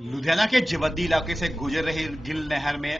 लुधियाना के जवद्दी इलाके से गुजर रही गिल नहर में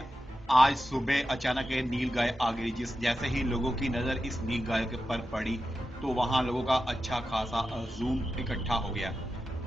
आज सुबह अचानक एक नील गाय आ गई, जिस जैसे ही लोगों की नज़र इस नील गाय पर पड़ी तो वहाँ लोगों का अच्छा खासा हजूम इकट्ठा हो गया।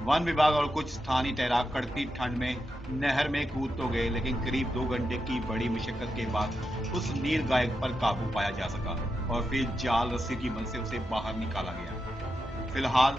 वन विभाग और कुछ स्थानीय तैराक कड़ती ठंड में नहर में कूद तो गए, लेकिन करीब दो घंटे की बड़ी मुशक्कत के बाद उस नील गाय पर काबू पाया जा सका और फिर जाल रस्सी की मदद से उसे बाहर निकाला गया। फ़िलहाल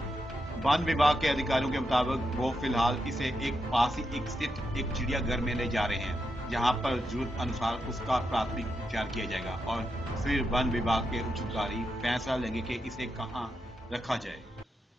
वन विभाग के अधिकारियों के मुताबिक वो फिलहाल इसे एक पास ही एक स्थित एक चिड़ियाघर में ले जा रहे हैं जहां पर जरूरत अनुसार उसका प्राथमिक उपचार किया जाएगा और फिर वन विभाग के उच्च अधिकारी फैसला लेंगे कि इसे कहां रखा जाए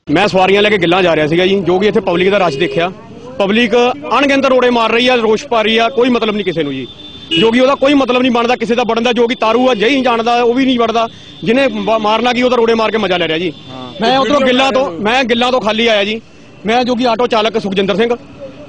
ਮੈਂ ਸਵਾਰੀਆਂ ਲੈ ਕੇ ਗਿੱਲਾਂ ਜਾ ਰਿਹਾ ਸੀਗਾ ਜੀ ਜੋ ਕਿ ਇੱਥੇ ਪਬਲਿਕ ਦਾ ਰਸ਼ ਦੇਖਿਆ ਪਬਲਿਕ ਅਣਗਿਣਤ ਰੋੜੇ ਮਾਰ ਰਹੀ ਆ ਰੋਸ਼ ਪਾ ਰਹੀ ਆ ਕੋਈ ਮਤਲਬ ਨਹੀਂ ਕਿਸੇ ਨੂੰ ਜੀ ਜੋ ਕਿ ਉਹਦਾ ਕੋਈ ਮਤਲਬ ਨਹੀਂ ਬਣਦਾ ਕਿਸੇ ਦਾ ਵੜਨ ਦਾ ਜੋ ਕਿ ਤਾਰੂ ਆ ਜਈ ਜਾਣਦਾ ਉਹ ਵੀ ਨਹੀਂ ਵੜਦਾ ਜਿਹਨੇ ਬ- ਮਾਰਨਾ ਕੀ ਉਹਦਾ ਰੋੜੇ ਮਾਰ ਕੇ ਮਜ਼ਾ ਲੈ ਰਿਹਾ ਜੀ ਮੈਂ ਉਧਰੋਂ ਗਿੱਲਾਂ ਤੋਂ ਮੈਂ ਗਿੱਲਾਂ ਤੋਂ ਖਾਲੀ ਆਇਆ ਜੀ। ਮੈਂ ਜੋ ਕਿ ਆਟੋ ਚਾਲਕ ਸੁਖਜਿੰਦਰ ਸਿੰਘ।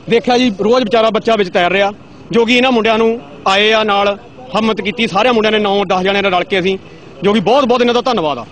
ਦੇਖਿਆ ਜੀ ਰੋਜ਼ ਵਿਚਾਰਾ ਬੱਚਾ ਵਿੱਚ ਤੈਰ ਰਿਹਾ। ਜੋ ਕਿ ਇਹਨਾਂ ਮੁੰਡਿਆਂ ਨੂੰ ਆਏ ਆ ਨਾਲ ਹਮਤ ਕੀਤੀ। ਸਾਰੇ ਮੁੰਡਿਆਂ ਨੇ 9 10 ਜਣਿਆਂ ਨੇ ਰਲ ਕੇ ਅਸੀਂ। ਜੋ ਕਿ ਬਹੁਤ ਬਹੁਤ ਇਹਨਾਂ ਦਾ ਧੰਨਵਾਦ ਆ।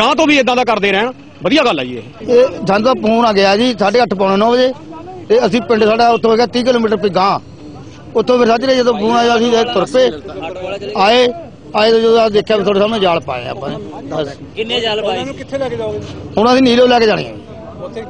ਗਾਂ ਤੋਂ ਵੀ ਇਦਾਂ ਦਾ ਕਰਦੇ ਰਹਿਣ। ਵਧੀਆ ਗੱਲ ਆ ਜੀ ਇਹ। ਇਹ ਸਾਨੂੰ ਤਾਂ ਫੋਨ ਆ ਗਿਆ ਜੀ 8:30 ਪੌਣੇ 9 ਵਜੇ। ਤੇ ਅਸੀਂ ਪਿੰਡ ਸਾਡਾ ਉੱਥੋਂ ਹੈਗਾ 30 ਕਿਲੋਮੀਟਰ ਪੇ ਗਾਂ ਉੱਥੋਂ ਫਿਰ ਸਾਜਰੇ ਜਦੋਂ ਫੋਨ ਆਇਆ ਅਸੀਂ ਤੁਰ ਪਏ। ਆਏ। ਆਏ ਤਾਂ ਜਦੋਂ ਆ ਦੇਖਿਆ ਵੀ ਤੁਹਾਡੇ ਸਾਹਮਣੇ ਜਾਲ ਪਾਏ ਆਪਾਂ ਨੇ ਬਸ। ਕਿੰਨੇ ਜਲ ਪਾਏ? ਸੀ? ਹੁਣ ਅਸੀਂ ਨੀਲੋ ਲੈ ਕੇ ਜਾਣੀ ਹੈ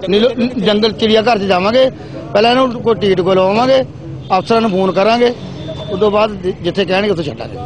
ਨੀਲੋ ਜੰਗਲ ਚਿੜੀਆ ਘਰ 'ਚ ਜਾਵਾਂਗੇ। ਪਹਿਲਾਂ ਇਹਨੂੰ ਕੋਈ ਟਿਕਟ ਕੋਲ ਲਵਾਵਾਂਗੇ ਅਫਸਰਾਂ ਨੂੰ ਫੋਨ ਕਰਾਂਗੇ। ਉਸ ਤੋਂ ਬਾਅਦ ਜਿ- ਜਿੱਥੇ ਕਹਿਣਗੇ ਉੱਥੇ ਛੱਡਾਂਗੇ।